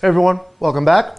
Hey everyone, welcome back.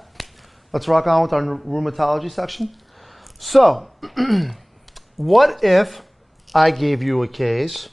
Let's rock on with our rheumatology section. So, what if I gave you a case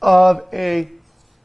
of a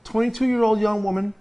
22 year old young woman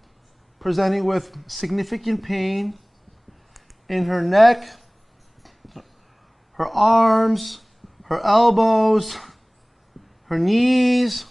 presenting with significant pain in her neck, her arms, her elbows, her knees,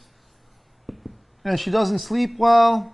and she doesn't sleep well.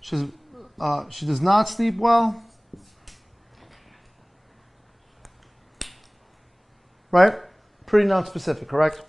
She's uh, she does not sleep well. Right? Pretty non-specific, correct?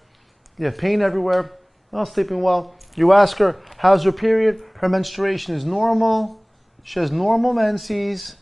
You have pain everywhere, not sleeping well. You ask her, how's her period? Her menstruation is normal. She has normal menses.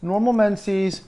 Normal menses.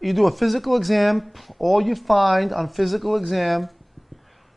You do a physical exam. All you find on physical exam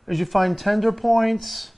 is you find tender points.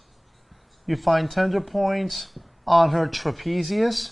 You find tender points on her trapezius,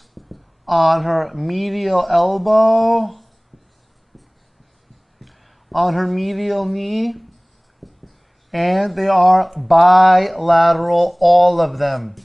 on her medial elbow, on her medial knee, and they are bilateral, all of them.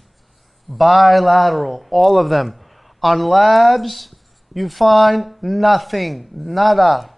Bilateral, all of them. On labs, you find nothing, nada,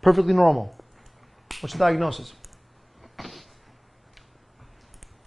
perfectly normal. What's the diagnosis?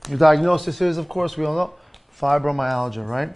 Your diagnosis is, of course, we all know, fibromyalgia, right?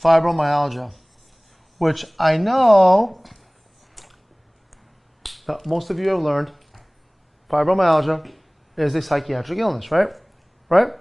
Fibromyalgia, which I know that most of you have learned fibromyalgia is a psychiatric illness, right? Right?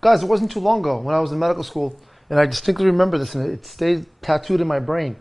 Guys, it wasn't too long ago when I was in medical school, and I distinctly remember this, and it stayed tattooed in my brain.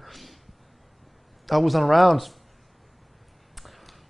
I was on rounds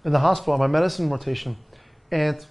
in the hospital on my medicine rotation, and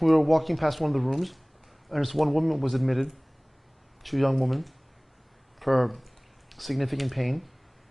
we were walking past one of the rooms, and this one woman was admitted, she a young woman, for significant pain.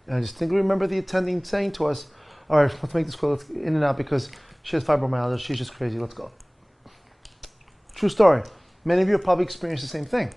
And I distinctly remember the attending saying to us, all right, let's make this quick, let's in and out because she has fibromyalgia, she's just crazy, let's go. True story. Many of you have probably experienced the same thing.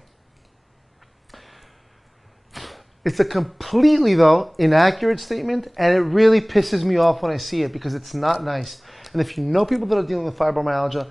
It's a completely, though, inaccurate statement, and it really pisses me off when I see it because it's not nice. And if you know people that are dealing with fibromyalgia,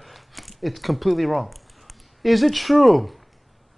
it's completely wrong. Is it true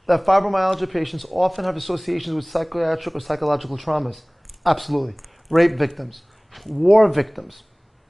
that fibromyalgia patients often have associations with psychiatric or psychological traumas? Absolutely. Rape victims, war victims.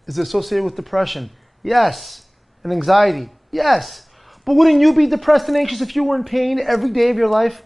Is it associated with depression? Yes. And anxiety? Yes. But wouldn't you be depressed and anxious if you were in pain every day of your life?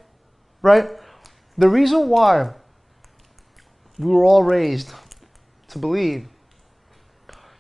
Right? The reason why we were all raised to believe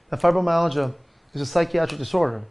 that fibromyalgia is a psychiatric disorder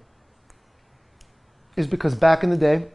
is because back in the day,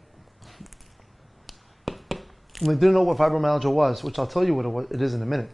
when they didn't know what fibromyalgia was, which I'll tell you what it, was, it is in a minute,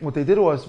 what they did was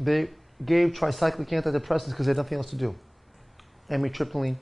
they gave tricyclic antidepressants because they had nothing else to do. Amitriptyline.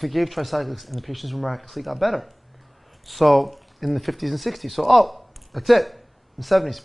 They gave tricyclics and the patients miraculously got better. So in the 50s and 60s. So, oh, that's it. In the 70s.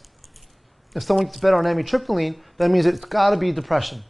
If someone gets better on amitriptyline, that means it's got to be depression.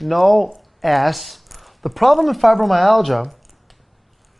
No S. The problem with fibromyalgia,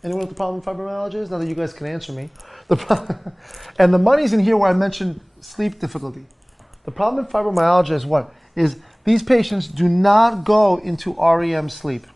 anyone with the problem with fibromyalgia is? Now that you guys can answer me. The and the money's in here where I mentioned sleep difficulty. The problem with fibromyalgia is what? Is these patients do not go into REM sleep.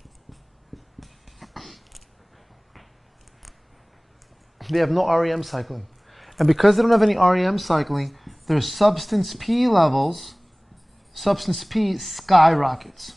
They have no REM cycling. And because they don't have any REM cycling, their substance P levels, substance P skyrockets.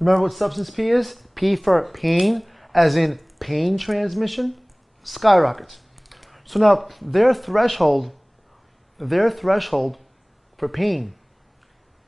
Remember what substance P is? P for pain, as in pain transmission, skyrockets. So now their threshold, their threshold for pain,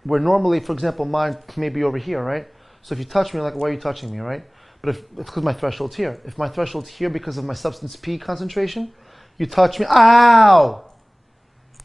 where normally, for example, mine may be over here, right? So if you touch me, like, why are you touching me, right? But if it's because my threshold's here. If my threshold's here because of my substance P concentration, you touch me, ow!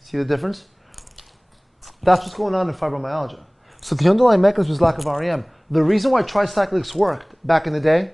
See the difference? That's what's going on in fibromyalgia. So the underlying mechanism is lack of REM. The reason why tricyclics worked back in the day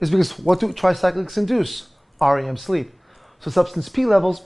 is because what do tricyclics induce? REM sleep. So substance P levels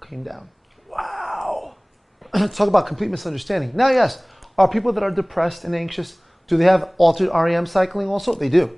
came down. Wow. Let's talk about complete misunderstanding. Now, yes, are people that are depressed and anxious, do they have altered REM cycling also? They do,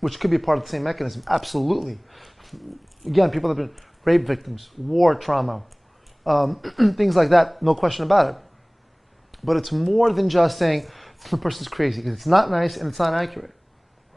which could be part of the same mechanism. Absolutely. Again, people that have been rape victims, war trauma, um, things like that, no question about it. But it's more than just saying the person's crazy because it's not nice and it's not accurate,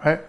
right?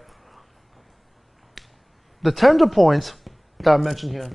The tender points that I mentioned here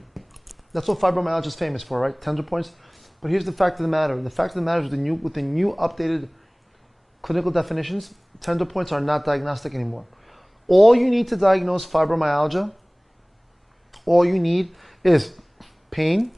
That's what fibromyalgia is famous for, right? Tender points. But here's the fact of the matter. The fact of the matter is with the new, with the new updated clinical definitions, tender points are not diagnostic anymore. All you need to diagnose fibromyalgia, all you need is pain,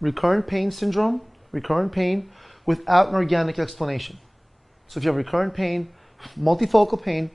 recurrent pain syndrome, recurrent pain without an organic explanation. So if you have recurrent pain, multifocal pain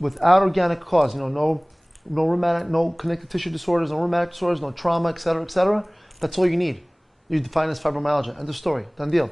without organic cause, you know, no no rheumatic, no connective tissue disorders, no rheumatic disorders, no trauma, etc., etc. That's all you need. You define as fibromyalgia. End of story. Done deal.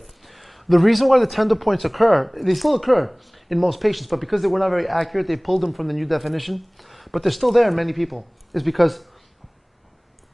The reason why the tender points occur, they still occur in most patients, but because they were not very accurate, they pulled them from the new definition. But they're still there in many people. Is because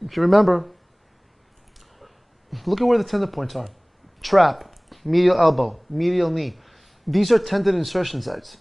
if you remember, look at where the tender points are. Trap, medial elbow, medial knee. These are tendon insertion sites.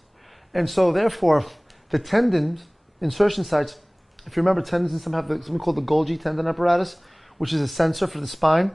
And so therefore, the tendon insertion sites, if you remember, tendons and some have something called the Golgi tendon apparatus, which is a sensor for the spine.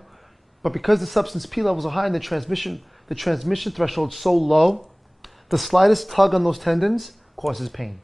But because the substance P levels are high and the transmission, the transmission threshold so low, the slightest tug on those tendons causes pain.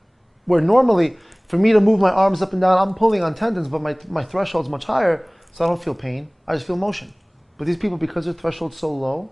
Where normally, for me to move my arms up and down, I'm pulling on tendons, but my, my threshold is much higher, so I don't feel pain. I just feel motion. But these people, because their threshold is so low,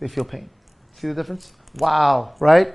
they feel pain. See the difference? Wow, right?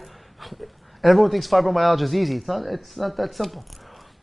Everyone thinks fibromyalgia is easy. It's not, it's not that simple.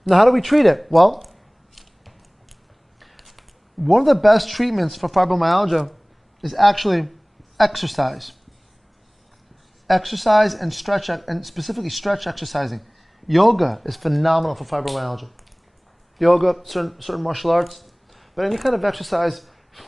Now, how do we treat it? Well, one of the best treatments for fibromyalgia is actually exercise. Exercise and stretch, and specifically stretch exercising. Yoga is phenomenal for fibromyalgia. Yoga, certain, certain martial arts, but any kind of exercise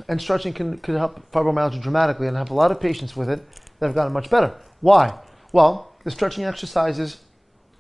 and stretching can, can help fibromyalgia dramatically, and I have a lot of patients with it that have gotten much better. Why? Well, the stretching exercises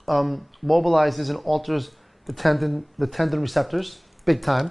um, mobilizes and alters the tendon, the tendon receptors, big time.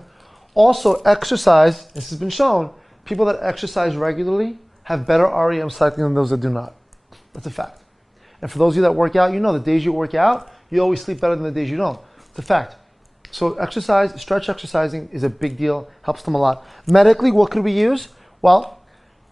Also, exercise, this has been shown, people that exercise regularly have better REM cycling than those that do not. That's a fact. And for those of you that work out, you know the days you work out, you always sleep better than the days you don't. It's a fact. So exercise, stretch exercising is a big deal, helps them a lot. Medically, what could we use? Well,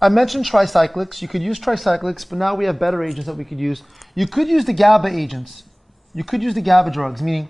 I mentioned tricyclics. You could use tricyclics, but now we have better agents that we could use. You could use the GABA agents. You could use the GABA drugs, meaning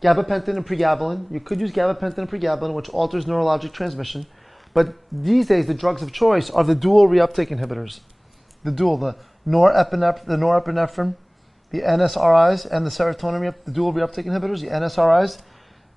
gabapentin and pregabalin. You could use gabapentin and pregabalin, which alters neurologic transmission. But these days, the drugs of choice are the dual reuptake inhibitors. The dual, the norepinephrine, the norepinephrine, the NSRIs, and the serotonin, the dual reuptake inhibitors, the NSRIs,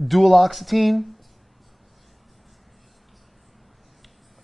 duloxetine,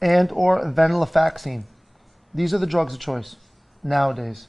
and or venlafaxine. These are the drugs of choice nowadays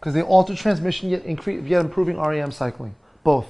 because they alter transmission yet increase yet improving REM cycling. Both.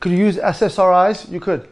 Could you use SSRIs? You could.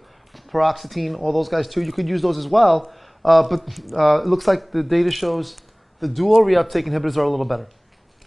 Paroxetine, all those guys too. You could use those as well. Uh, but uh, it looks like the data shows the dual reuptake inhibitors are a little better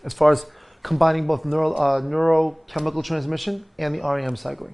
as far as combining both neuro, uh, neurochemical transmission and the REM cycling.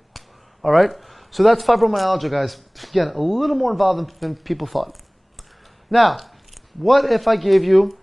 All right? So that's fibromyalgia, guys. Again, a little more involved than, than people thought. Now, what if I gave you,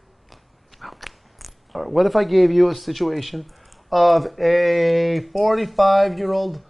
or what if I gave you a situation of a 45 year old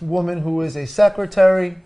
woman who is a secretary?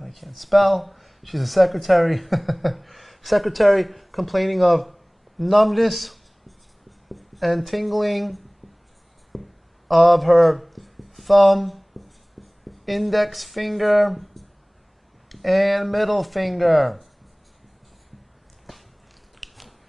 I can't spell. She's a secretary. secretary complaining of numbness and tingling of her thumb, index finger, and middle finger.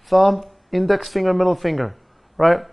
Thumb, index finger, middle finger, right?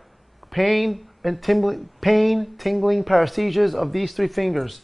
Pain and tingling, pain, tingling, paresthesias of these three fingers,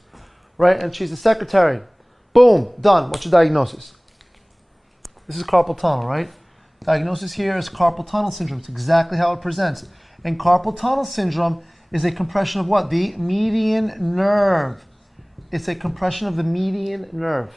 right? And she's the secretary. Boom, done. What's your diagnosis? This is carpal tunnel, right? Diagnosis here is carpal tunnel syndrome. It's exactly how it presents. And carpal tunnel syndrome is a compression of what? The median nerve. It's a compression of the median nerve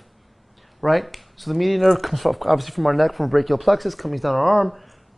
right? So the median nerve comes obviously from our neck, from brachial plexus, comes down our arm,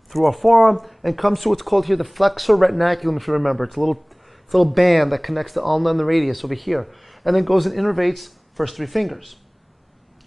through our forearm, and comes to what's called here the flexor retinaculum, if you remember. It's a little, it's a little band that connects the ulna and the radius over here. And then goes and innervates first three fingers,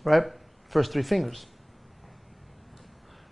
right? First three fingers.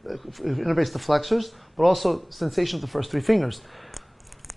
It innervates the flexors, but also sensation of the first three fingers.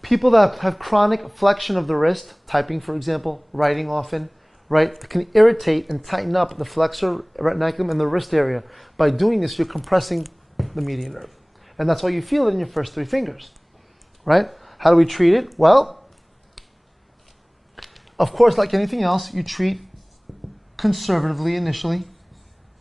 People that have chronic flexion of the wrist, typing for example, writing often, right, can irritate and tighten up the flexor retinaculum and the wrist area. By doing this, you're compressing the median nerve. And that's why you feel it in your first three fingers, right? How do we treat it? Well, Of course, like anything else, you treat conservatively initially.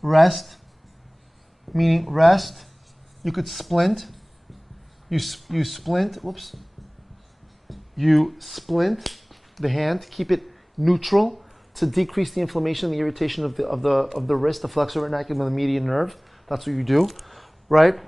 Rest, meaning rest. You could splint. You, you splint, whoops. You splint the hand, keep it neutral to decrease the inflammation the irritation of the, of the, of the wrist, the flexor retinaculum, and the median nerve. That's what you do, right?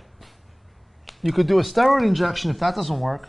You could do a steroid injection if that doesn't work.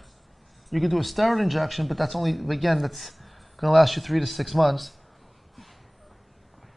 You could do a steroid injection, but that's only, again, that's going to last you three to six months.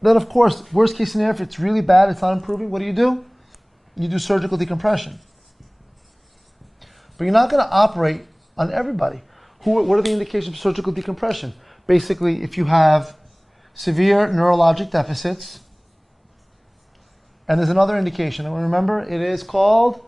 Then, of course, worst case scenario, if it's really bad, it's not improving, what do you do? You do surgical decompression. But you're not going to operate on everybody. Who, what are the indications of surgical decompression? Basically, if you have severe neurologic deficits, and there's another indication. And remember, it is called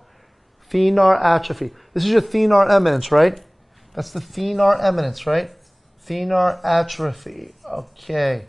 thenar atrophy. This is your thenar eminence, right? That's the thenar eminence, right? Thenar atrophy. Okay.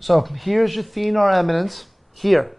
So here's your thenar eminence here.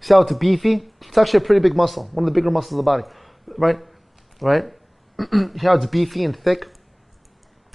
See how it's beefy? It's actually a pretty big muscle, one of the bigger muscles of the body, right? Right? How it's beefy and thick.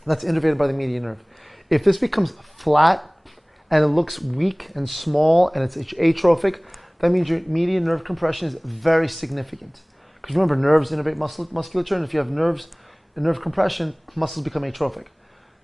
That's innervated by the median nerve. If this becomes flat and it looks weak and small and it's atrophic, that means your median nerve compression is very significant. Because remember, nerves innervate muscle, musculature, and if you have nerves and nerve compression, muscles become atrophic.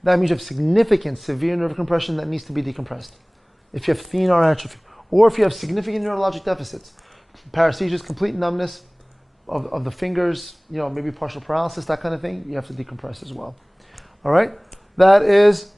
That means you have significant, severe nerve compression that needs to be decompressed. If you have thenar atrophy, or if you have significant neurologic deficits, paresthesias, complete numbness of, of the fingers, you know, maybe partial paralysis, that kind of thing, you have to decompress as well. All right? That is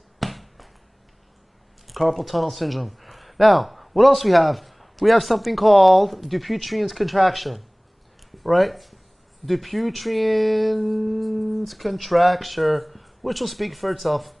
carpal tunnel syndrome. Now, what else we have? We have something called Dupuytren's contracture, right? Dupuytren's contracture, which will speak for itself.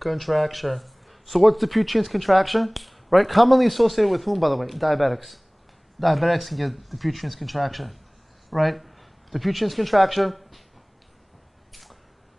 Contracture. So what's Dupuytren's contracture? Right? Commonly associated with whom, by the way? Diabetics. Diabetics can get Dupuytren's contracture, right? Dupuytren's contracture.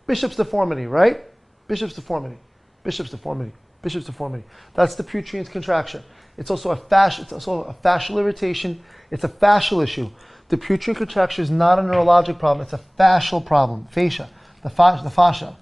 Bishop's deformity, right? Bishop's deformity. Bishop's deformity. Bishop's deformity. That's the Dupuytren's contracture. It's also a fascia, it's also a fascial irritation. It's a fascial issue. The Dupuytren contracture is not a neurologic problem. It's a fascial problem. Fascia. The, fa- the fascia.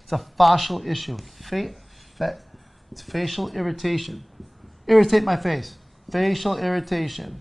It's a fascial issue. Fa- fa- it's facial irritation. Irritate my face. Facial irritation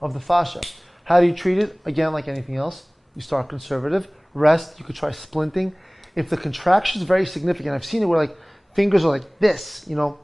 of the fascia. How do you treat it? Again, like anything else, you start conservative. Rest. You could try splinting. If the contraction is very significant, I've seen it where like fingers are like this, you know,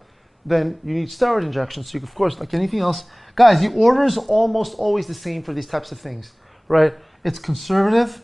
then you need steroid injections. So you, of course, like anything else, guys, the order is almost always the same for these types of things, right? It's conservative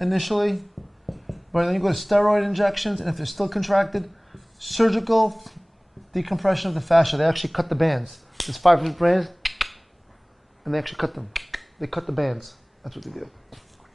initially, right? then you go to steroid injections, and if they're still contracted, surgical decompression of the fascia. They actually cut the bands. There's 500 bands, and they actually cut them. They cut the bands. That's what they do.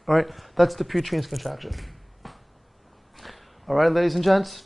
All right, that's the Dupuytren's contraction. All right, ladies and gents.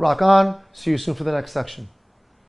Rock on. See you soon for the next section.